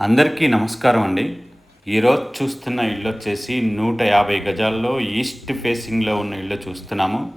అందరికీ నమస్కారం అండి. ఈరోజు చూస్తున్న ఇల్లు వచ్చేసి నూట యాభై గజాల్లో ఈస్ట్ ఫేసింగ్లో ఉన్న ఇల్లు చూస్తున్నాము.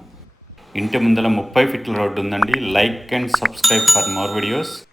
ఇంటి ముందర ముప్పై ఫీట్ల రోడ్డు ఉందండి. Like and subscribe for more videos.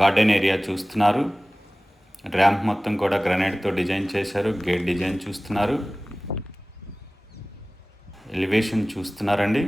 Garden area చూస్తున్నారు. ర్యాంప్ మొత్తం కూడా గ్రనైట్తో డిజైన్ చేశారు. గేట్ డిజైన్ చూస్తున్నారు. ఎలివేషన్ చూస్తున్నారండి.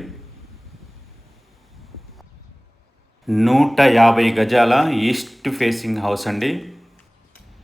నూట యాభై గజాల ఈస్ట్ ఫేసింగ్ హౌస్ అండి.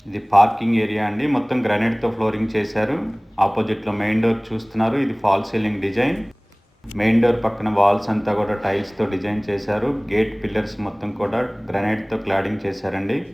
ఇది పార్కింగ్ ఏరియా అండి. మొత్తం గ్రానైట్తో ఫ్లోరింగ్ చేశారు. ఆపోజిట్లో మెయిన్ డోర్ చూస్తున్నారు. ఇది fall ceiling design. Main door పక్కన వాల్స్ అంతా కూడా టైల్స్తో డిజైన్ చేశారు. గేట్ పిల్లర్స్ మొత్తం కూడా గ్రానైట్తో క్లాడింగ్ చేశారండి.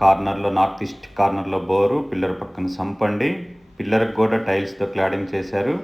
కార్నర్లో నార్త్ ఈస్ట్ కార్నర్లో బోరు పిల్లర్ పక్కన సంపండి పిల్లర్కి కూడా టైల్స్తో క్లాడింగ్ చేశారు.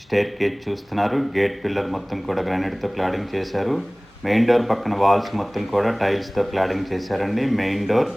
స్టేర్ కేజ్ చూస్తున్నారు. గేట్ పిల్లర్ మొత్తం కూడా గ్రానైట్తో క్లాడింగ్ చేశారు. మెయిన్ డోర్ పక్కన వాల్స్ మొత్తం కూడా టైల్స్తో క్లాడింగ్ చేశారండి. Main door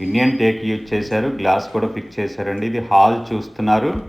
Indian teak use చేశారు. గ్లాస్ కూడా ఫిక్స్ చేశారండి. ఇది హాల్ చూస్తున్నారు.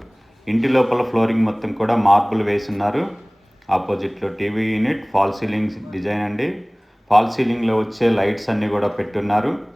ఇంటి లోపల ఫ్లోరింగ్ మొత్తం కూడా మార్బుల్ వేసున్నారు. ఆపోజిట్లో TV unit fall ceiling design అండి. ఫాల్ సీలింగ్లో వచ్చే లైట్స్ అన్నీ కూడా పెట్టున్నారు.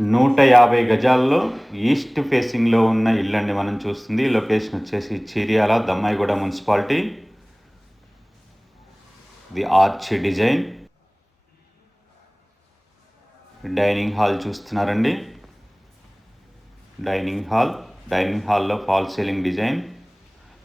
నూట యాభై గజాల్లో ఈస్ట్ ఫేసింగ్లో ఉన్న ఇల్లు అండి మనం చూస్తుంది. లొకేషన్ వచ్చేసి Cheeryal Dammaiguda municipality. The arch design. Dining hall చూస్తున్నారండి. డైనింగ్ హాల్ డైనింగ్ హాల్లో ఫాల్ సీలింగ్ డిజైన్.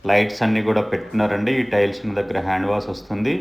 లైట్స్ అన్నీ కూడా పెట్టున్నారండి. ఈ టైల్స్ మీ దగ్గర హ్యాండ్ వాష్ వస్తుంది.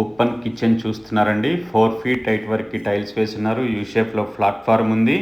ఓపెన్ కిచెన్ చూస్తున్నారండి. ఫోర్ ఫీట్ హైట్ వరకు టైల్స్ వేస్తున్నారు యూ షేప్లో ప్లాట్ఫామ్ ఉంది.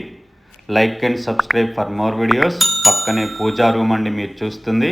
Like and subscribe for more videos. పక్కనే పూజా రూమ్ అండి మీరు చూస్తుంది.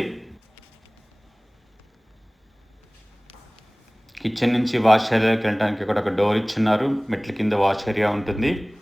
కిచెన్ నుంచి వాష్ ఏరియాకి వెళ్ళడానికి ఇక్కడ ఒక డోర్ ఇచ్చున్నారు. మెట్ల కింద వాష్ ఏరియా ఉంటుంది.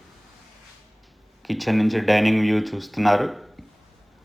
కిచెన్ నుంచి డైనింగ్ వ్యూ చూస్తున్నారు.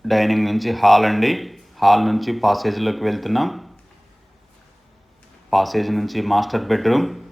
డైనింగ్ నుంచి హాల్ అండి. హాల్ నుంచి పాసేజ్లోకి వెళ్తున్నాం. పాసేజ్ నుంచి మాస్టర్ బెడ్రూమ్.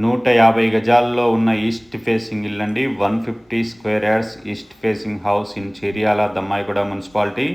నూట యాభై గజాల్లో ఉన్న ఈస్ట్ ఫేసింగ్ ఇల్లు అండి one fifty square yards east facing house in Cheeryal Dammaiguda municipality.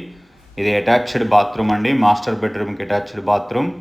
ఇది అటాచ్డ్ బాత్రూమ్ అండి. మాస్టర్ బెడ్రూమ్కి అటాచ్డ్ బాత్రూమ్.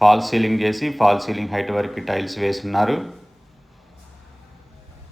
ఫాల్ సీలింగ్ చేసి ఫాల్ సీలింగ్ హైట్ వరకు టైల్స్ వేసున్నారు.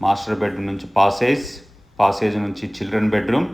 మాస్టర్ బెడ్రూమ్ నుంచి పాసేజ్ పాసేజ్ నుంచి చిల్డ్రన్ బెడ్రూమ్.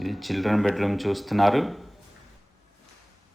ఇది చిల్డ్రన్ బెడ్రూమ్ చూస్తున్నారు.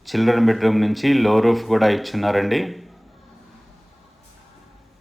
చిల్డ్రన్ బెడ్రూమ్ నుంచి లో రూఫ్ కూడా ఇచ్చున్నారండి.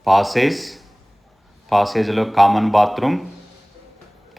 పాసేజ్ పాసేజ్లో కామన్ బాత్రూమ్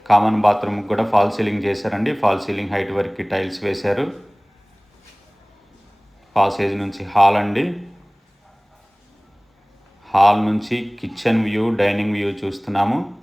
కామన్ బాత్రూమ్ కూడా ఫాల్ సీలింగ్ చేశారండి. ఫాల్ సీలింగ్ హైట్ వరకు టైల్స్ వేశారు. పాసేజ్ నుంచి హాల్ అండి. హాల్ నుంచి కిచెన్ వ్యూ డైనింగ్ వ్యూ చూస్తున్నాము.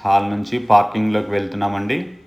హాల్ నుంచి పార్కింగ్లోకి వెళ్తున్నామండి.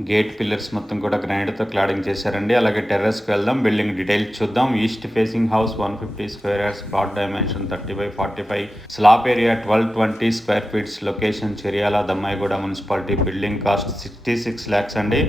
గేట్ పిల్లర్స్ మొత్తం కూడా గ్రానైట్తో క్లాడింగ్ చేశారండి. అలాగే టెర్రస్కి వెళ్దాం బిల్డింగ్ డీటెయిల్స్ చూద్దాం. East facing house one fifty square yards broad dimension thirty five forty five. Slab area twelve twenty square feets location Cheeryal Dammaiguda municipality. Building cost sixty six lakhs అండి.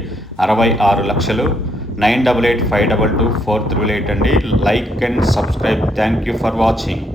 అరవై ఆరు లక్షలు. Nine double eight five double two four triple eight అండి. Like and subscribe. Thank you for watching.